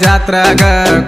ಜಾತ್ರಾಗ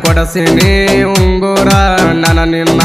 ಕೊಡಸಿನಿ ಉಂಗುರ. ನನ್ನ ನಿನ್ನ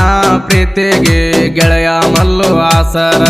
ಪ್ರೀತಿಗೆ ಗೆಳೆಯ ಮಲ್ಲು ಆಸರ.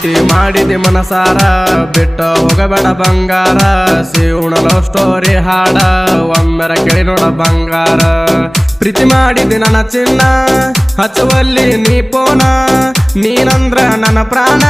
ಪ್ರೀತಿ ಮಾಡಿದೆ ಮನಸಾರ, ಬಿಟ್ಟ ಹೋಗಬೇಡ ಬಂಗಾರ. ಸಿವುಣಲೋ ಸ್ಟೋರಿ ಹಾಡ, ಒಮ್ಮೆರ ಕೇಳಿ ನೋಡ ಬಂಗಾರ. ಪ್ರೀತಿ ಮಾಡಿದೆ ನನ್ನ ಚಿನ್ನ, ಹಚ್ಚುವಲ್ಲಿ ನೀ ಪೋನ. ನೀನಂದ್ರ ನನ್ನ ಪ್ರಾಣ,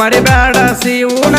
ಮರಿಬೇಡ ಸಿವುಣ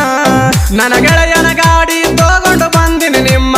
ನನ್ನ ಗೆಳೆಯನ ಗಾಡಿ ತಗೊಂಡು ಬಂದಿನಿ ನಿಮ್ಮ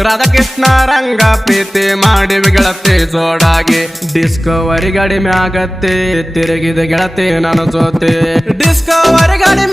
ರಾಧಾಕೃಷ್ಣ ರಂಗ ಪ್ರೀತಿ ಮಾಡಿ ಗೆಳತಿ ಜೋಡಾಗಿ ಡಿಸ್ಕವರಿ ಕಡಿಮೆ ಆಗತ್ತೆ ತಿರುಗಿದ ಗೆಳತಿ ನಾನು ಜೊತೆ ಡಿಸ್ಕವರಿ ಕಡಿಮೆ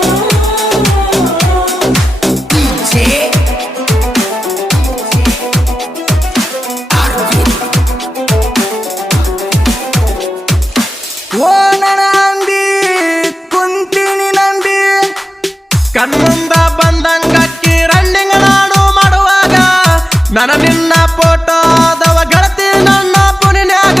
ನನ್ನ ನಿನ್ನ ಫೋಟೋದವ ಗಳತಿ ನನ್ನ ಪುನಿನ್ಯಾಗ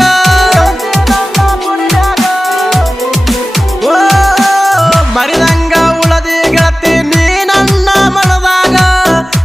ಮರಿದಂಗ ಉಳದಿ ಗೆಳತಿ ನೀ ನನ್ನ ಮನದಾಗ.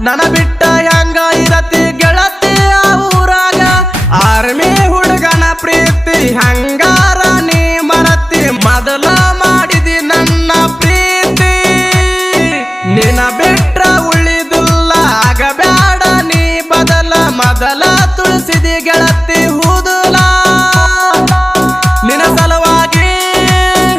ನನ ಬಿಟ್ಟ ಹೆಂಗ ಇರತಿ ಗೆಳತಿ?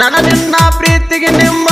ನಿನ್ನ ಪ್ರೀತಿಗೆ ನಿಮ್ಮ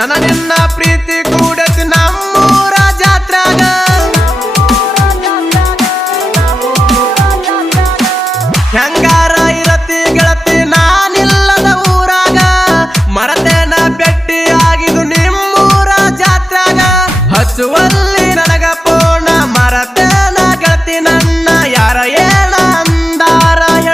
ನನ್ನ ನಿನ್ನ ಪ್ರೀತಿ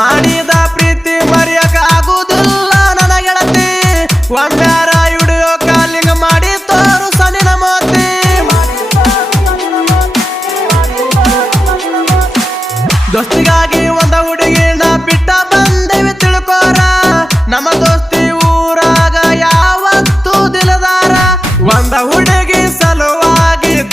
ಮಾಡಿದ ಪ್ರೀತಿ ಮರೆಯಕ ಆಗುದಿಲ್ಲ ನನ್ನ ಗೆಳತಿ.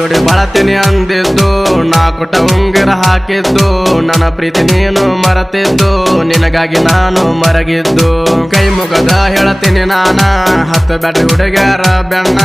ಜೋಡಿ ಬಳತೀನಿ ಅಂದಿದ್ದು, ನಾ ಕೊಟ್ಟ ಉಂಗಿರ ಹಾಕಿದ್ದು, ನನ್ನ ಪ್ರೀತಿ ನೀನು ಮರೆತಿದ್ದು, ನಿನಗಾಗಿ ನಾನು ಮರಗಿದ್ದು. ಕೈ ಮುಗದ ಹೇಳತೀನಿ ನಾನ, ಹತ್ತು ಬೆಟ್ಟ ಹುಡುಗ್ಯಾರ ಬೆಣ್ಣ,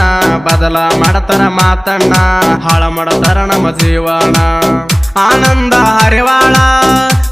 ಬದಲ ಮಾಡತರ ಮಾತಣ್ಣ, ಹಾಳ ಮಾಡತರ ನಮ್ಮ ಜೀವನ. ಆನಂದ ಹರಿವಾಳ,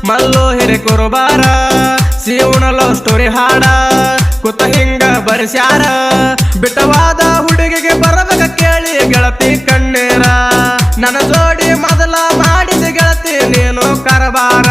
ಮಲ್ಲು ಹಿರಿ ಕುರುಬಾರ ಲವ್ ಸ್ಟೋರಿ ಹಾಡ, ಕುತ ಹಿಂಗ ಬರಿಸ್ಯಾರ ನನ್ನ ಜೋಡಿ ಮೊದಲ ಮಾಡಿದ ಗೆಳತಿ ನೀನು ಕರಬಾರ.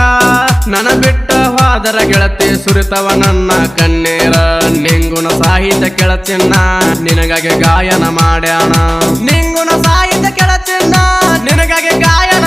ನನ ಬಿಟ್ಟ ಹೋದರ ಗೆಳತಿ ಸುರಿತವ ನನ್ನ ಕಣ್ಣೀರ. ನಿಂಗುನ ಸಾಹಿತ್ಯ ಕೆಳಚಿನ್ನ ನಿನಗಾಗಿ ಗಾಯನ ಮಾಡ್ಯಾನ. ನಿಂಗುನ ಸಾಹಿತ್ಯ ಕೆಳಚಿನ್ನ ನಿನಗಾಗಿ ಗಾಯನ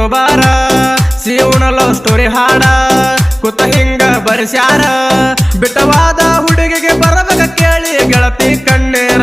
ಹಿರಿ ಬಾರ ಲವ್ ಸ್ಟೋರಿ ಹಾಡ, ಕುತ ಹಿಂಗ ಬರಿಸ್ಯಾರ. ಬಿಟ್ಟವಾದ ಹುಡುಗಿಗೆ ಬರಬೇಕ ಕೇಳಿ ಗೆಳತಿ ಕಣ್ಣೀರ.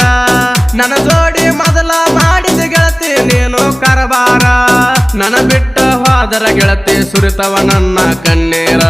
ನನ್ನ ಜೋಡಿ ಮೊದಲ ಮಾಡಿದ ಗೆಳತಿ ನೀನು ಕರಬಾರ. ನನ್ನ ಬಿಟ್ಟ ಹೋದರ ಗೆಳತಿ ಸುರಿತವ ನನ್ನ ಕಣ್ಣೀರ.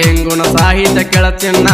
ನಿಂಗುನ ಸಾಹಿತ್ಯ ಕೆಳಚಿನ್ನ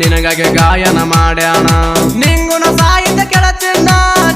ನಿನಗಾಗಿ ಗಾಯನ ಮಾಡ್ಯಾಣ ನಿಂಗುನ ಸಾಹಿತ್ಯ ಕೆಳಚಿನ್ನ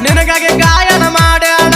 ನಿನಗಾಗಿ ಗಾಯನ ಮಾಡ್ಯಾಣ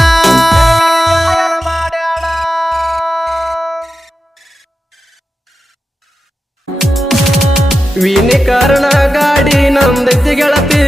ವಿನಿಕರಣ ಗಾಡಿ ನಂದೈತಿ ಗೆಳತಿ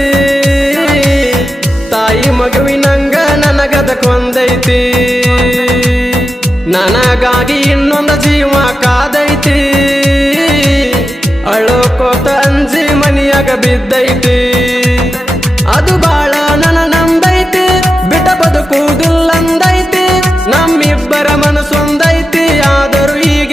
ತಾಯಿ ಮಗುವಿನಂಗ ನನಗದ ಕೊಂದೈತಿ. ನನಗಾಗಿ ಇನ್ನೊಂದು ಜೀವ